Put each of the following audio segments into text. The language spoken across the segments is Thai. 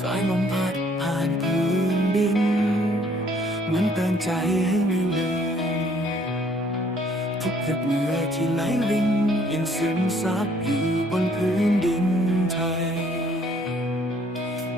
สายลมพัดผ่านพื้นดิน เหมือนเตือนใจให้ไม่ลืมทุกหยดเหงื่อที่ไหลรินยังซึมซับอยู่บนพื้นดินไทย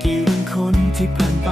กี่วันคนที่ผ่านไป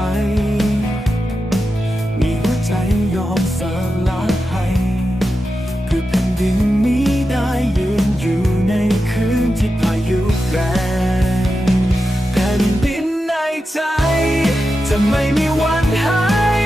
ไม่มีวันหาย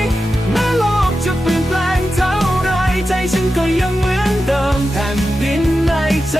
แม้โลกจะเปลี่ยนแปลงเท่าไรใจฉันก็ยังเหมือนเดิมแผ่นดินในใจ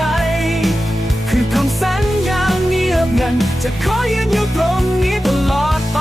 คือคำสัญญาเงียบงัน จะขอยืนอยู่ตรงนี้ตลอดไป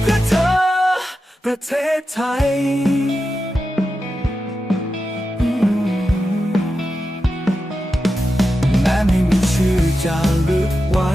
เพื่อเธอ ประเทศไทยแม้ไม่มีชื่อจารึกไว้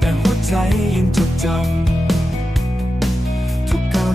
แต่หัวใจยังจดจำ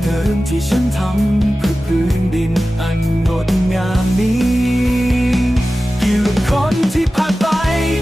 เดินที่ฉันทำเพื่อพื้นดินอันงดงามนี้กี่คนที่ผ่านไป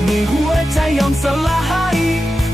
มีหัวใจยอมสลาย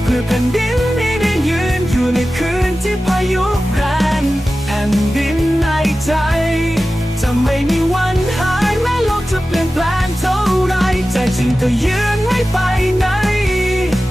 เพื่อแผ่นดินนี้ได้ยืนอยู่ในคืนที่พายุแรงแผ่นดินในใจ จะไม่มีวันหายแม้โลกจะเปลี่ยนแปลงเท่าไรใจจริงก็ยืนไม่ไปไหน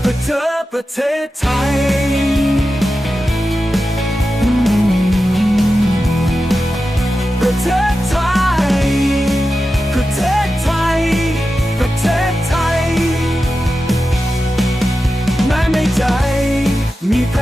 เพื่อเธอประเทศไทย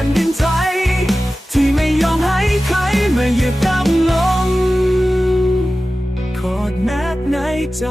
นดินไทย ที่ไม่ยอมให้ใครมาเหยียบย่ำลงโคตรแนบในใจ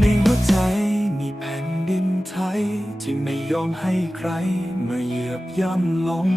ในหัวใจมีแผ่นดินไทยที่ไม่ยอมให้ใครมาเหยียบย่ำลง